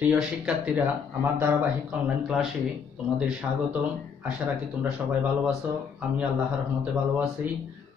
প্রিয় শিক্ষার্থীরা, আমার ধারাবাহিক অনলাইন ক্লাসে তোমাদের স্বাগতম। আশা রাখি তোমরা সবাই ভালো আছো। আমি আল্লাহ রহমতে ভালো আছি।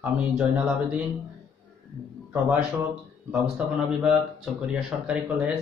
আমি জয়নাল আবেদিন, প্রভাষক, ব্যবস্থাপনা বিভাগ, চকরিয়া সরকারি কলেজ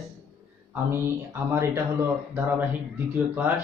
আমি, আমার এটা হলো ধারাবাহিক দ্বিতীয় ক্লাস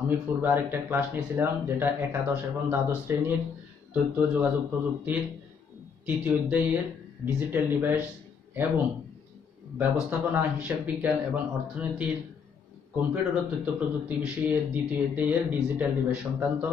আমি পূর্বে আরেকটা ক্লাস নিয়েছিলাম, যেটা একাদশ এবং দ্বাদশ শ্রেণির তথ্য, যোগাযোগ প্রযুক্তির তৃতীয় অধ্যায়ের ডিজিটাল ডিভাইস এবং ব্যবস্থাপনা, হিসাব বিজ্ঞান এবং অর্থনীতির কম্পিউটার ও তথ্য প্রযুক্তি বিষয়ে দ্বিতীয় অধ্যায়ের ডিজিটাল ডিভাইস সংক্রান্ত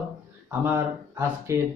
আমার আজকের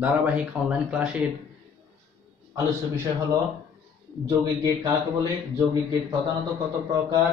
ধারাবাহিক অনলাইন ক্লাসের আলোচ্য বিষয় হলো যৌগিক গেট কাকে বলে যৌগিক গেট প্রধানত কত প্রকার,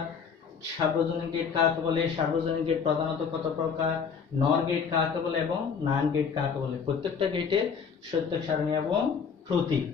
সার্বজনীন গেট কাকে বলে, সার্বজনীন গেট প্রধানত কত প্রকার নন গেট কাকে বলে এবং নান গেট কাকে বলে। প্রত্যেকটা গেটের সত্য সারণী এবং প্রতীক।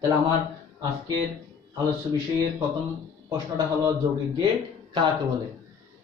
তাহলে আমার আজকের আলোচ্য বিষয়ের প্রথম প্রশ্নটা হলো যৌগিক গেট কাকে বলে?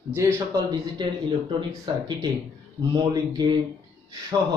যে সকল ডিজিটাল ইলেকট্রনিক সার্কিটে মৌলিক গেট সহ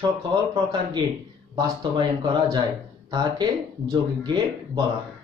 সকল প্রকার গেট বাস্তবায়ন করা যায়, তাকে যৌগিক গেট বলা হয়।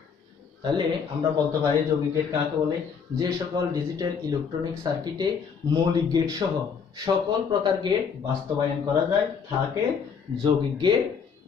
তাহলে আমরা বলতে পারি যৌগিক গেট কাকে বলে? যে সকল ডিজিটাল ইলেকট্রনিক সার্কিটে মৌলিক গেট সহ সকল প্রকার গেট বাস্তবায়ন করা যায়, তাকে যৌগিক গেট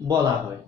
বলা হয়।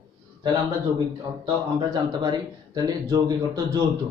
তাহলে আমরা যৌগিক অর্থ আমরা জানতে পারি, তাহলে যৌগিক অর্থ যৌথ।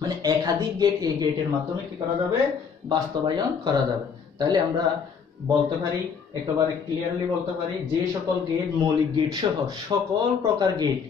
মানে একাধিক গেট এই গেটের মাধ্যমে কি করা যাবে? বাস্তবায়ন করা যাবে। তাহলে আমরা বলতে পারি, একেবারে ক্লিয়ারলি বলতে পারি, যে সকল গেট মৌলিক গেট সহ সকল প্রকার গেট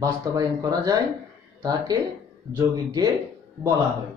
বাস্তবায়ন করা যায়, তাকে যৌগিক গেট বলা হয়।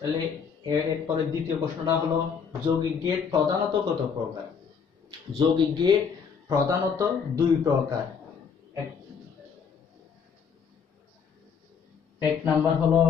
তাহলে এর- এরপরে দ্বিতীয় প্রশ্নটা হলো, যৌগিক গেট প্রধানত কত প্রকার? যৌগিক গেট প্রধানত দুই প্রকার। এক এক নাম্বার হলো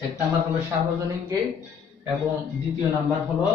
এক নাম্বার হলো সার্বজনীন গেট এবং দ্বিতীয় নাম্বার হলো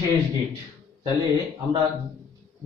বিশেষ গেট তাহলে আমরা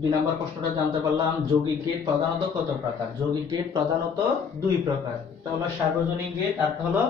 দুই নাম্বার প্রশ্নটা জানতে পারলাম, যৌগিক গেট প্রধানত কত প্রকার? যৌগিক গেট প্রধানত দুই প্রকার। একটা হলো সার্বজনীন গেট আর হলো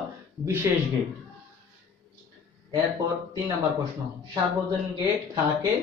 বিশেষ গেট এরপর তিন নম্বর প্রশ্ন, সার্বজনীন গেট কাকে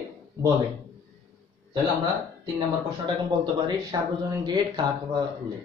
বলে? তাহলে আমরা তিন নম্বর প্রশ্নটা এখন বলতে পারি, সার্বজনীন গেট কাকে বলে?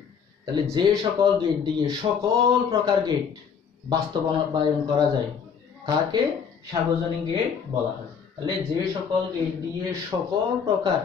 তাহলে যে সকল গেট দিয়ে সকল প্রকার গেট বাস্তবায়ন করা যায় তাকে সার্বজনীন গেট বলা হয়। তাহলে যে সকল গেট দিয়ে সকল প্রকার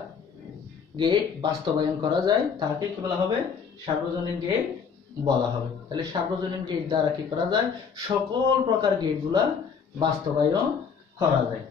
গেট বাস্তবায়ন করা যায়, তাকে কি বলা হবে? সার্বজনীন গেট বলা হবে। তাহলে সার্বজনীন গেট দ্বারা কি করা যায়? সকল প্রকার গেটগুলা বাস্তবায়ন করা যায়।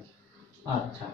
আচ্ছা।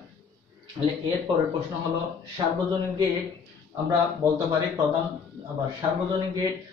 তাহলে এর পরের প্রশ্ন হলো, সার্বজনীন গেট আমরা বলতে পারি প্রধান, আবার সার্বজনীন গেট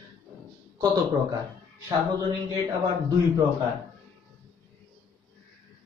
কত প্রকার? সার্বজনীন গেট আবার দুই প্রকার।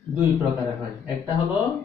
দুই প্রকারের হয়। একটা হলো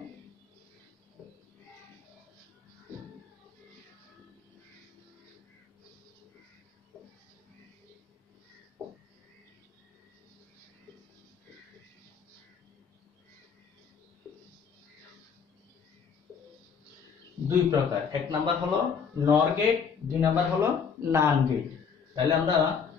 দুই প্রকার। এক নাম্বার হলো নর গেট, দুই নাম্বার হলো নান গেট। তাহলে আমরা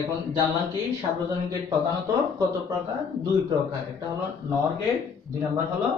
এখন জানলাম কি? সার্বজনীন গেট প্রধানত কত প্রকার? দুই প্রকার। একটা হলো নর গেট দুই নাম্বার হলো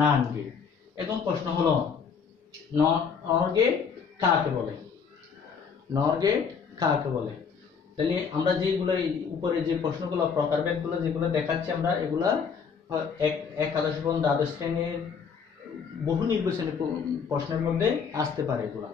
নান গেট এখন প্রশ্ন হলো নর গেট কাকে বলে? নর গেট কাকে বলে? তাহলে আমরা যেগুলো উপরে যে প্রশ্নগুলো, প্রকার প্রকারভেদগুলো যেগুলো দেখাচ্ছি আমরা, এগুলা একাদশ এবং দ্বাদশ শ্রেণির বহু নির্বাচনী প্রশ্নের মধ্যে আসতে পারে এগুলা।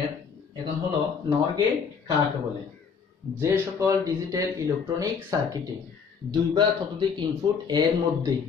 এর এখন হলো নর কাকে বলে? যে সকল ডিজিটাল ইলেকট্রনিক সার্কিটে দুই বা ততোধিক ইনপুট এর মধ্যে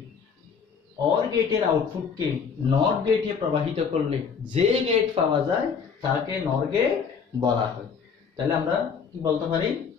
অর গেটের আউটপুটকে নট গেটে প্রবাহিত করলে যে গেট পাওয়া যায় তাকে নর গেট বলা হয়। তাহলে আমরা কি বলতে পারি?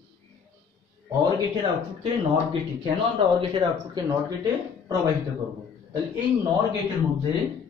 অর গেটের আউটপুটকে নট গেটে কেন আমরা অর গেটের আউটপুটকে নট গেটে প্রবাহিত করব? তাহলে এই নর গেটের মধ্যে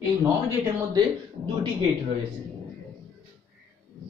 এই নর গেটের মধ্যে দুটি গেট রয়েছে।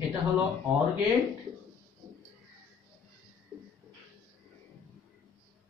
এটা হলো অর গেট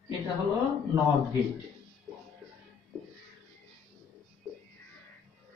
এটা হলো নট গেট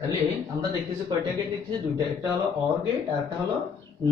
তাহলে আমরা দেখতেছি কয়টা গেট দেখতেছি? দুইটা। একটা হলো অর গেট আর একটা হলো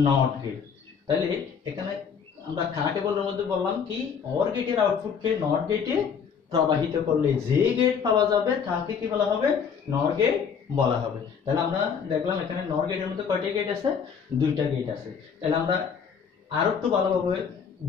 নট গেট তাহলে এখানে আমরা খা টেবলের মধ্যে বললাম কি অর গেটের আউটপুটকে নট গেটে প্রবাহিত করলে যে গেট পাওয়া যাবে, তাকে কি বলা হবে? নর গেট বলা হবে। তাহলে আমরা দেখলাম এখানে নর গেটের মধ্যে কয়টা গেট আছে? দুইটা গেট আছে। তাহলে আমরা আরও একটু ভালোভাবে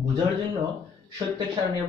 বোঝার জন্য সত্যের সারণীর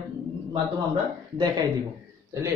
মাধ্যমে আমরা দেখাই দিব। তাহলে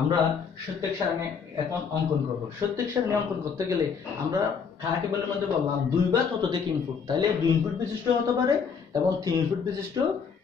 আমরা সত্যেক সারণী এখন অঙ্কন করব। সত্যেক সারণী অঙ্কন করতে গেলে আমরা খাঁ টেবিলের মধ্যে বললাম দুই বা ততোধিক ইনপুট তাহলে দুই ইনপুট বিশিষ্ট হতে পারে এবং তিন ইনপুট বিশিষ্ট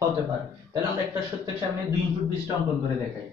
হতে পারে। তাহলে আমরা একটা সত্যের সামনে দুই ইনপুট বিশিষ্ট অঙ্কন করে দেখাই।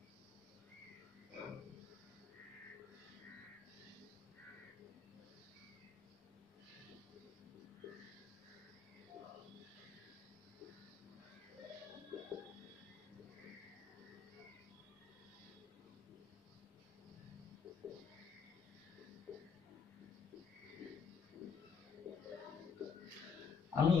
আমি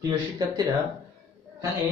প্রিয় শিক্ষার্থীরা, এখানে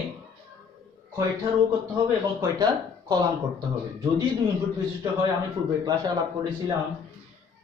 কয়টা রো করতে হবে এবং কয়টা কলাম করতে হবে? যদি দুই ইনপুট বিশিষ্ট হয়, আমি পূর্বে ক্লাসে আলাপ করেছিলাম,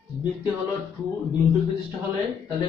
বৃত্তি হলো টু দুই ইনপুট বিশিষ্ট হলে তাহলে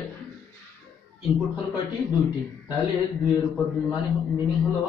ইনপুট হলো কয়টি? দুইটি। তাহলে দুইয়ের উপর দুই মানে মিনিং হলো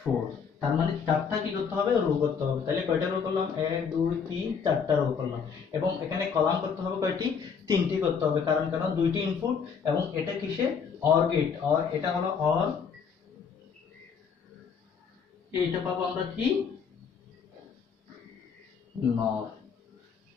ফোর তার মানে চারটা কি করতে হবে? রো করতে হবে। তাহলে কয়টা রো করলাম? এক, দুই, তিন, চারটা রো করলাম। এবং এখানে কলাম করতে হবে কয়টি? তিনটি করতে হবে। কারণ কারণ দুইটি ইনপুট এবং এটা কিসে অর গেট অর এটা হলো অর এইটা পাবো আমরা কি? নর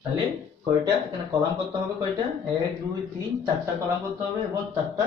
তাহলে কয়টা? এখানে কলাম করতে হবে কয়টা? এক, দুই, তিন, চারটা কলাম করতে হবে এবং চারটা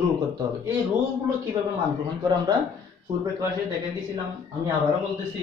রো করতে হবে। এই রো গুলো কীভাবে মান গ্রহণ করে আমরা? পূর্বে ক্লাসে দেখে দিয়েছিলাম, আমি আবারও বলতেছি,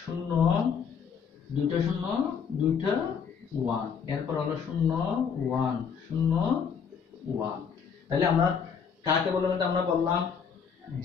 শূন্য, দুইটা শূন্য, দুইটা ওয়ান এরপর হলো শূন্য ওয়ান শূন্য ওয়ান তাহলে আমরা কাকে বললাম মধ্যে আমরা বললাম,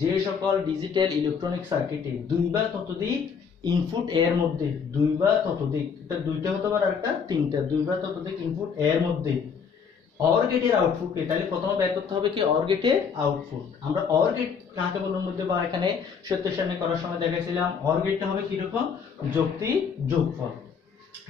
যে সকল ডিজিটাল ইলেকট্রনিক সার্কিটে দুই বা ততোধিক ইনপুট এর মধ্যে দুই বা ততোধিক, এটা দুইটা হতে পারে একটা তিনটা দুই বা ততোধিক ইনপুট এর মধ্যে। অর গেটের আউটপুট কে? তাহলে প্রথমে বের করতে হবে কি? অর গেটের আউটপুট আমরা অর গেট কাকে বলার মধ্যে বা এখানে সত্যের সামনে করার সময় দেখেছিলাম অর গেটটা হবে কীরকম? যুক্তি যোগফল।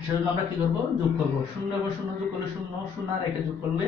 সেজন্য আমরা কি করব? যোগ করব। শূন্য এবং শূন্য যোগ করলে শূন্য শূন্য আর একে যোগ করলে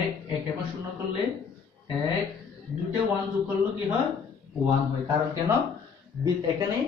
এক এক এবং শূন্য করলে এক। দুইটা ওয়ান যোগ করলে কি হয়? ওয়ান হয়। কারণ কেন? এখানে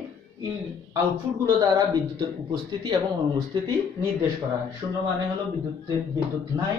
এই আউটপুটগুলো দ্বারা বিদ্যুতের উপস্থিতি এবং অনুপস্থিতি নির্দেশ করা হয়। শূন্য মানে হলো বিদ্যুতের বিদ্যুৎ নাই।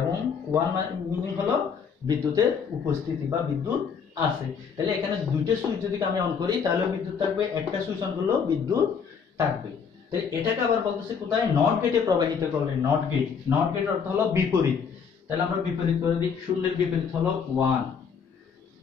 এবং ওয়ান মিনিং হলো বিদ্যুতের উপস্থিতি বা বিদ্যুৎ আছে। তাহলে এখানে দুইটা সুইচ যদি আমি অন করি তাহলে বিদ্যুৎ থাকবে, একটা সুইচ অন করলেও বিদ্যুৎ থাকবে। তাহলে এটাকে আবার বলতেছে কোথায়? নট গেটে প্রবাহিত করলে নট গেট নট গেট অর্থ হলো বিপরীত। তাহলে আমরা বিপরীত করে দিই, শূন্যের বিপরীত হলো ওয়ান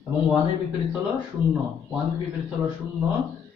এবং ওয়ানের বিপরীত হলো শূন্য। ওয়ানের বিপরীত হলো শূন্য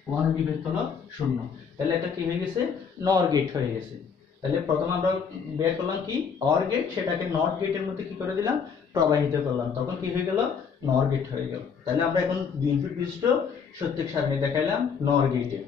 ওয়ানের বিপরীত হলো শূন্য। তাহলে এটা কি হয়ে গেছে? নর গেট হয়ে গেছে। তাহলে প্রথম আমরা বের করলাম কি? অর গেট সেটাকে নট গেটের মধ্যে কি করে দিলাম? প্রবাহিত করলাম। তখন কি হয়ে গেল? নর গেট হয়ে গেল। তাহলে আমরা এখন দুই ইনপুট বিশিষ্ট সত্যিক সারণী দেখাইলাম নর গেটে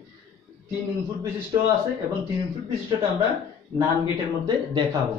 তিন ইনপুট বিশিষ্ট আছে এবং তিন ইনপুট বিশিষ্টটা আমরা নান গেটের মধ্যে দেখাবো।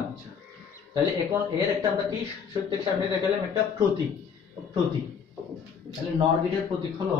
আচ্ছা। তাহলে এখন এর একটা আমরা কি সত্যিক সারণী দেখালাম? একটা প্রতীক। প্রতীক। তাহলে নর গেটের প্রতীক হলো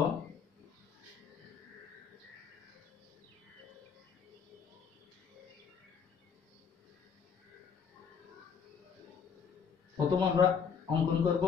প্রথম আমরা অঙ্কন করব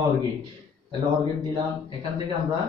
অর গেট তাহলে অর গেট দিলাম। এখান থেকে আমরা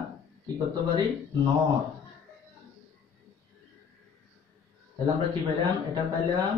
কি করতে পারি? নর তাহলে আমরা কি পেলাম? এটা পেলাম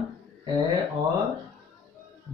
এ অর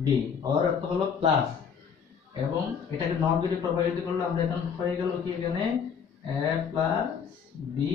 বি অর অর্থ হলো প্লাস এবং এটাকে নট গেটে প্রবাহিত করলে আমরা এখন হয়ে গেল কি এখানে? এ প্লাস বি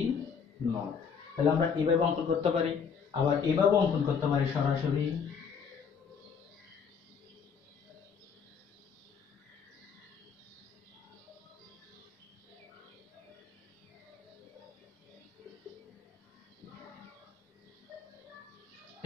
নট তাহলে আমরা এইভাবে অঙ্কন করতে পারি। আবার এইভাবে অঙ্কন করতে পারি সরাসরি।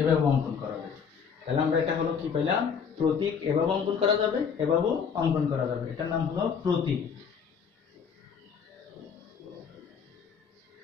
এভাবে অঙ্কন করা যায় তাহলে আমরা এটা হলো কি পেলাম প্রতীক এভাবে অঙ্কন করা যাবে এভাবেও অঙ্কন করা যাবে। এটার নাম হলো প্রতীক।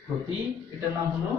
প্রতীক, এটার নাম হলো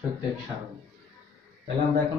সত্যের সারণ। তাহলে আমরা এখন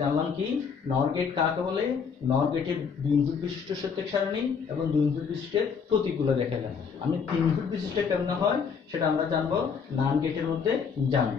জানলাম কি? নর গেট কাকে বলে? নর গেটের দুই ইনপুট বিশিষ্ট সত্যের সারণী এবং দুই ইনপুট বিশিষ্টের প্রতীকগুলো দেখালাম আমি তিন ইনপুট বিশিষ্ট কেমন হয়, সেটা আমরা জানব নান গেটের মধ্যে জানব।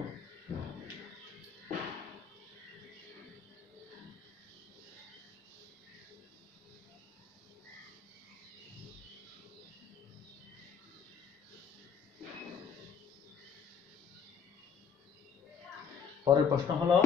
পরের প্রশ্ন হলো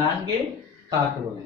নান গেট কাকে বলে,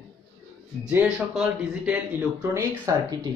যে সকল ডিজিটাল ইলেকট্রনিক সার্কিটে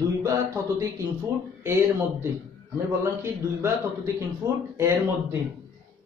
দুই বা ততোধিক ইনপুট এর মধ্যে, আমি বললাম কি দুই বা ততোধিক ইনপুট এর মধ্যে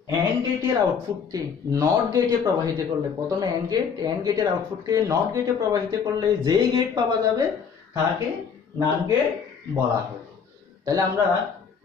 অ্যান্ড গেটের আউটপুটকে নট গেটে প্রবাহিত করলে, প্রথমে অ্যান্ড গেট অ্যান্ড গেটের আউটপুটকে নট গেটে প্রবাহিত করলে যে গেট পাওয়া যাবে, তাকে নান গেট বলা হয়। তাহলে আমরা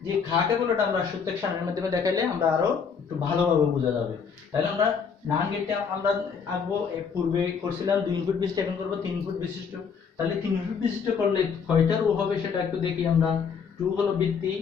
যে খাকে বলে আমরা প্রত্যেক সারণীর মাধ্যমে দেখাইলে আমরা আরও একটু ভালোভাবে বোঝা যাবে। তাহলে আমরা নান গেটটা আমরা আঁকবো পূর্বে করছিলাম দুই ফুট বিশিষ্ট, এখন করব তিন ফুট বিশিষ্ট। তাহলে তিন ফুট বিশিষ্ট করলে কয়টা রো হবে সেটা একটু দেখি আমরা। টু হলো বৃত্তি,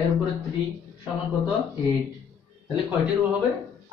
এর উপরে থ্রি সমান কত? এইট। তাহলে কয়টি রো হবে?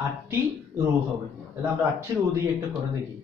আটটি রো হবে। তাহলে আমরা আটটি রো দিয়ে একটা করে দেখি।